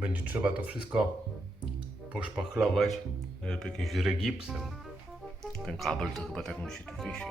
Będzie trzeba to wszystko poszpachlować najlepiej jakimś regipsem. Ten kabel to chyba tak musi tu wisieć.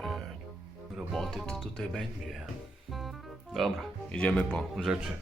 Roboty to tutaj będzie. Dobra, idziemy po rzeczy.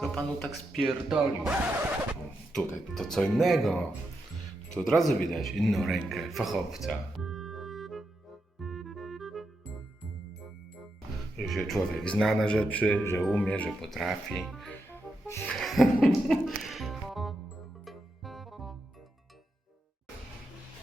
Co panu tak spierdolił? Tutaj to co innego. Tu od razu widać inną rękę fachowca. Że się człowiek zna na rzeczy, że umie, że potrafi.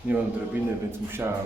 Nie mam drabiny, więc musiałem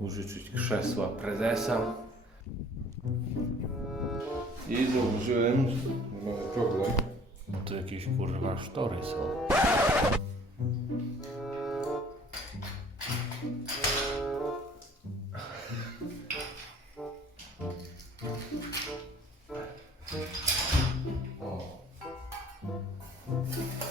użyczyć krzesła prezesa. I zauważyłem, że mamy problem. Bo tu jakieś kurwa sztory są.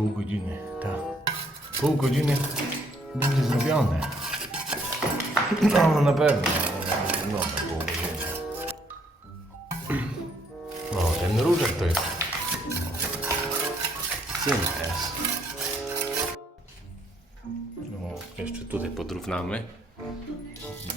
Pół godziny, tak. Pół godziny będzie zrobione. No, na pewno. No, na pół godziny. O, ten różek to jest. Syntes. No, jeszcze tutaj podrównamy.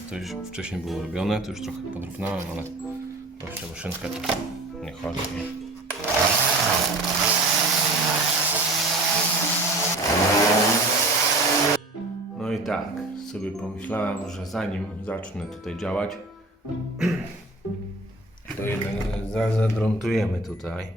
To już wcześniej było robione, to już trochę podrównałem, ale jeszcze maszynka nie chodzi. No i tak, sobie pomyślałem, że zanim zacznę tutaj działać, to jednak za- zadrontujemy tutaj.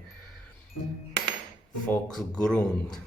Fox Grunt.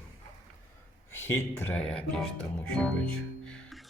Chitre jakieś to musi być.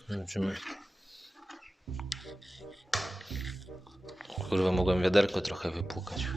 Zobaczymy. Kurwa, mogłem wiaderko trochę wypłukać.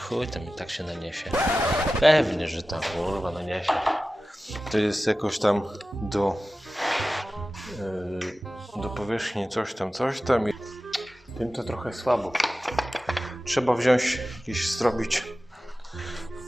Chuj, to mi tak się naniesie. Pewnie, że tak, kurwa, naniesie. To jest jakoś tam do, yy, do powierzchni coś tam, coś tam. Tym to trochę słabo. Trzeba wziąć jakiś, zrobić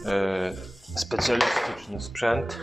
yy, specjalistyczny sprzęt.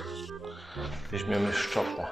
Weźmiemy szczotę.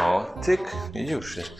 O, tyk i już jest.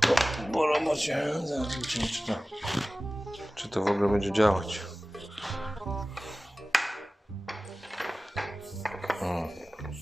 Po, po robocie. Zobaczymy, czy to, czy to w ogóle będzie działać.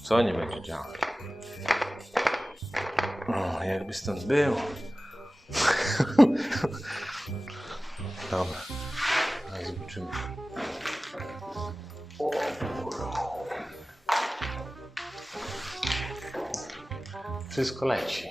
Co nie będzie działać? O, jakby stąd. Dobra. A zobaczymy. Wszystko leci.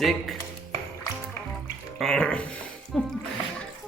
Cyk.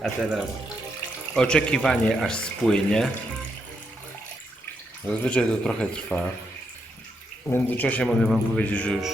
A teraz oczekiwanie aż spłynie. Zazwyczaj to trochę trwa. W międzyczasie mogę wam powiedzieć, że już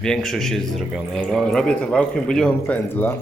większość jest zrobiona. Ro- Robię to wałkiem, bo nie mam pędzla.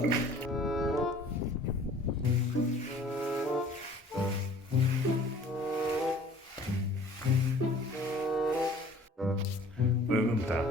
Powiem tak,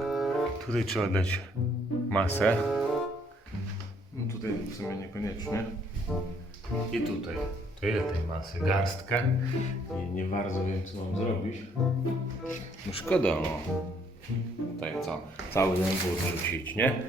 tutaj trzeba dać masę. No tutaj w sumie niekoniecznie. I tutaj. To jest tej masy garstkę. I nie bardzo wiem co mam zrobić. No szkoda no. Tutaj co? Cały zębur rzucić, nie?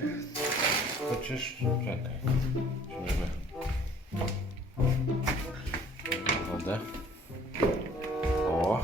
Chociaż, czekaj. Weźmiemy wodę. O!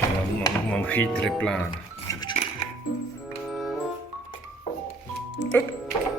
Mam, mam, mam chytry plan. ¿Eh?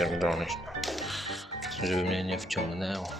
Spierdolić. Żeby mnie nie wciągnęło.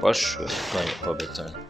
Poszły. No nie,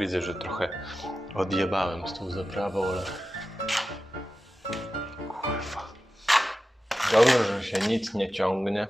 widzę, że trochę odjebałem z tą zaprawą, ale... Kurwa. Dobrze, że się nic nie ciągnie.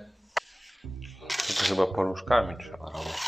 To chyba poruszkami trzeba robić.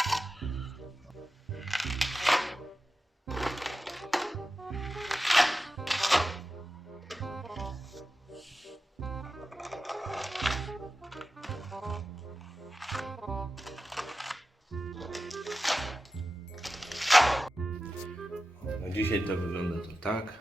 Dzisiaj to wygląda to tak.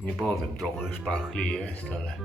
Nie powiem, trochę szpachli jest, ale...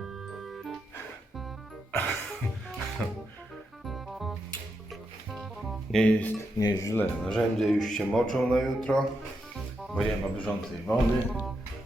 Nie jest nieźle. Narzędzia już się moczą na jutro, bo nie ma bieżącej wody.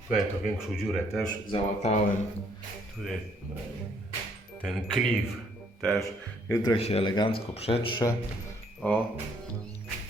Tutaj to większą dziurę też załatałem. Tutaj e, ten kliw też. Jutro się elegancko przetrze. O,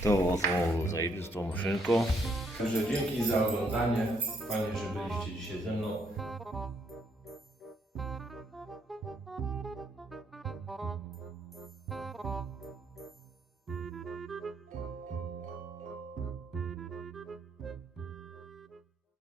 to tą zajebistą maszynką. Także dzięki za oglądanie. Fajnie, że byliście dzisiaj ze mną.